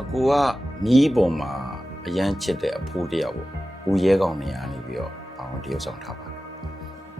အကူကနီးပေါ်မှာအရန်ချစ်တဲ့အဖိုးတယောက်ပေါ့ဦးရဲကောင်နေရနေပြီးတော့ဘာလို့တရုပ်ဆောင်ထားပါလဲ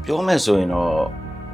ပြောမယ်ဆိုရင်တော့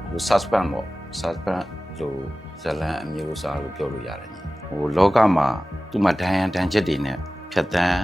ဟို suspend ပေါ့ suspend လို့ဇလန်အမျိုးအစားလို့ပြောလို့ရတယ်ညီဟိုလောကမှာသူ့မှာဒဏ်ရာဒဏ်ချက်တွေနဲ့ဖြတ်တန်း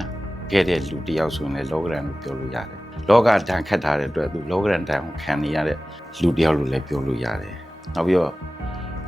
ခဲ့တဲ့လူတယောက်ဆိုရင်လည်းလောကရန်လို့ပြောလို့ရတယ်လောကဒဏ်ခတ်ထားတဲ့အတွက်သူလောကရန်ဒဏ်ကိုခံနေရတဲ့လူတယောက်လို့လည်းပြောလို့ရတယ်နောက်ပြီးတော့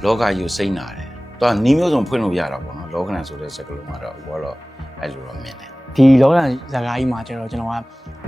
လောကယူစိမ့်နာတယ်။ သူကနီးမျိုးစုံဖွင့်လို့ရတာပေါ့နော်။လောကနံဆိုတဲ့စကားလုံးကတော့ဘောတော့အဲ့လိုတော့မြင်တယ်ဒီလောကဇာကားကြီးမှာကျတော့ကျွန်တော်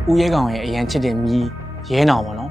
ကဦးရဲကောင်ရဲ့အရန်ချစ်တဲ့မိရဲနောင်ပေါ့နော်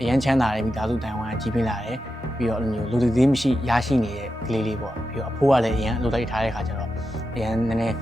အရန်ချမ်းသာတဲ့မိသားစုတိုင်ဝမ်ကကြီးပေးလာတယ်ပြီးတော့အဲ့လိုမျိုးလူသူသေးမရှိရရှိနေတဲ့ကလေးလေးပေါ့ပြီးတော့အဖိုးကလည်းအရန်လိုတိုက်ထားတဲ့ခါကျတော့အရန်နည်းနည်း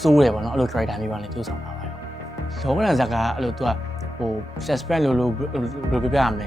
စိုးတယ်ပေါ့နော်အဲ့လို character မျိုးပါလေသူ့ဆောင်တာပါတယ်လောကဇာကားအဲ့လိုသူကဟို suspend လို့လို့ဘယ်လိုပြောပြရမလဲ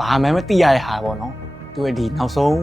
ဘာမှမသိရတဲ့ဟာပေါ့နော်သူရဲ့ဒီနောက်ဆုံး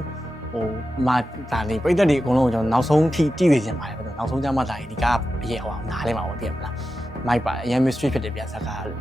ဟိုမာတာနေပြိတ္တတွေအကုန်လုံးကိုကျွန်တော်နောက်ဆုံးထိကြည့်နေချင်ပါတယ်ဗျနောက်ဆုံးကျမှလာရင်ဒီကားအရေးဟောအောင်နားလဲမှာပေါ့တည်မလားမိုက်ပါအရင် mystery ဖြစ်တယ်ဗျာဇာကားလို့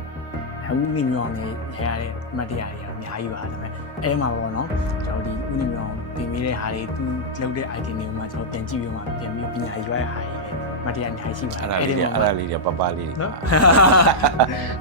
ဦးနေမြောင်နေရရတဲ့အမှတ်တရတွေအများကြီးပါဒါပေမဲ့အဲမှာပေါ့နော်ကျွန်တော်ဒီဦးနေမြောင်တင်ပေးတဲ့ဟာတွေသူလုပ်တဲ့ item တွေကိုမှကျွန်တော်ပြန်ကြည့်ပြီးမှပြန်ပြီးပညာရွက်ရဟာတွေအမှတ်တရအများကြီးရှိပါ။အဲ့ဒါလေးတွေအဲ့ဒါလေးတွေပပလေးတွေ။ဘာ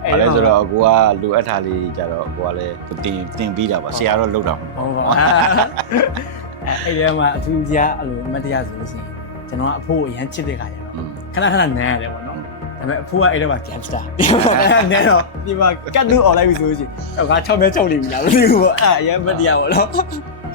အဲ့လဲဒါဆိုဆိုတော့တော့အကူကလူအပ်ထားလေးကြတော့အကူကလည်းတင်တင်ပြီးတာပါ။ဆရာတော့လောက်တာမဟုတ်ဟုတ်ပါအဲ့ အဲ့ဒီမှာအထူးကြီးအဲ့လိုအမှတ်တရဆိုလို့ရှိရင်ကျွန်တော်ကအဖိုးအရန်ချစ်တဲ့ခါကျတော့ဘူးခဏခဏနန်းရတယ်ပေါ့နော်ဒါပေမဲ့အဖိုးကအဲ့တော့က gangster နန်းတော့ဒီမှာကတ်တူអော်လိုက်ပြီဆိုလို့ရှိရင်ဟိုက6မဲချုပ်နေပြီလားမသိဘူးပေါ့အဲ့အရန်မတရားပေါ့နော်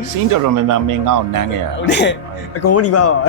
။စင်းတော်တော်များများမင်းငေါ့နန်းခဲ့ရဟုတ်တယ်အကုန်ဒီပါပါ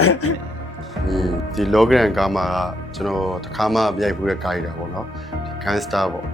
ဒီလောဂရန်ကားမှာကျွန်တော်တခါမှမြိုက်ဖူးတဲ့ကာရီတာပေါ့နော်ဒီ gangster ပေါ့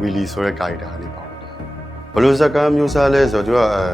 ဝီလီဆိုတဲ့ကာရီတာလေးပေါ့ဘယ်လိုဇာတ်ကားမျိုးစားလဲဆိုတော့သူကအဲ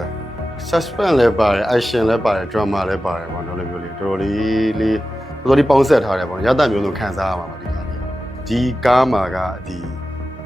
suspense လည်းပါတယ် action လည်းပါတယ် drama လည်းပါတယ်ပေါ့နော်လိုမျိုးလေးတော်တော်လေးလေးတော်တော်လေးပေါင်းဆက်ထားတယ်ပေါ့နော်ရတမျိုးလုံးခံစားရမှာပါဒီကားလေးဒီကားမှာကဒီ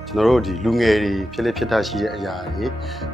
ကျွန်တော်တို့ဒီလူငယ်တွေဖြစ်လက်ဖြစ်တာရှိတဲ့အရာတွေ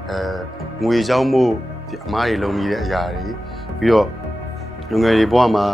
အဲငွေချောင်းမှုဒီအမားတွေလုံးမိတဲ့အရာတွေပြီးတော့လူငယ်တွေဘဝမှာ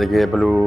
တကယ်ဘယ်လို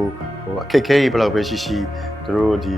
ဟိုအခက်အခဲကြီးဘယ်လောက်ပဲရှိရှိသူတို့ဒီ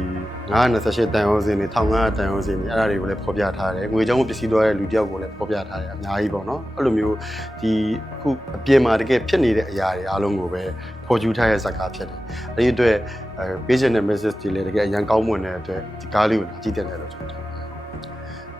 928တန်ရုံးစင်တွေ1500တန်ရုံးစင်တွေအဲ့ဒါတွေကိုလည်းဖော်ပြထားတယ်ငွေကြောင့်ပစ္စည်းသွားတဲ့လူတယောက်ကိုလည်းဖော်ပြထားတယ်အများကြီးပေါ့နော်အဲ့လိုမျိုးဒီအခုအပြင်မှာတကယ်ဖြစ်နေတဲ့အရာတွေအားလုံးကိုပဲဖော်ကျူထားတဲ့ဇာတ်ကားဖြစ်တယ်အဲ့ဒီအတွက်အဲ patient နဲ့ message တွေလည်းတကယ်အရန်ကောင်းမွန်တဲ့အတွက်ဒီကားလေးကိုကြည့်တဲ့တယ်လို့ကျွန်တော်ပြော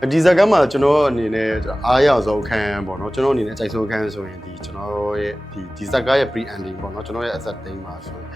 ဒီဇာတ်ကားမှာကျွန်တော်အနေနဲ့အားရဆုံးအခန်းပေါ့နော်ကျွန်တော်အနေနဲ့အကြိုက်ဆုံးအခန်းဆိုရင်ဒီကျွန်တော်ရဲ့ဒီဒီဇာတ်ကားရဲ့ pre ending ပေါ့နော်ကျွန်တော်ရဲ့ asset တိမ်းမှာဆိုရင်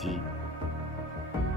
ဒီ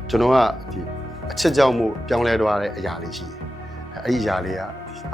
ကျွန်တော်ကဒီအချစ်ကြောင့်မှုပြောင်းလဲသွားတဲ့အရာလေးရှိတယ်အဲ့ဒီအရာလေးက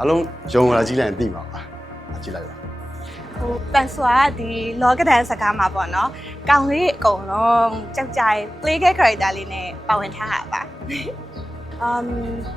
အလုံးယုံလာကြည့်လိုက်ရင်သိမှာပါကြည့်လိုက်ပါဟိုပန်ဆွာကဒီလောကဒန်စကားမှာပေါ့နော်။ကောင်းလေးအကုန်လုံးကြောက်ကြိုင် play character လေးနဲ့ပါဝင်ထားတာပါ။ um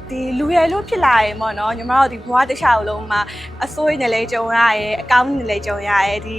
ဒီလူရယ်လို့ဖြစ်လာရင်ပေါ့နော်ညီမတို့ဒီဘဝတစ်လျှောက်လုံးမှာအစိုးရနဲ့လည်းကြုံရရဲအကောင်းနဲ့လည်းကြုံရရဲဒီ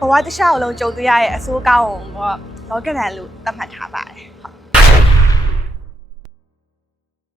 ဘဝတစ်လျှောက်လုံးကြုံတွေ့ရရဲ့အဆိုးကောင်းအောင်ပေါ့လောကဒန်လို့သတ်မှတ်ထားပါတယ်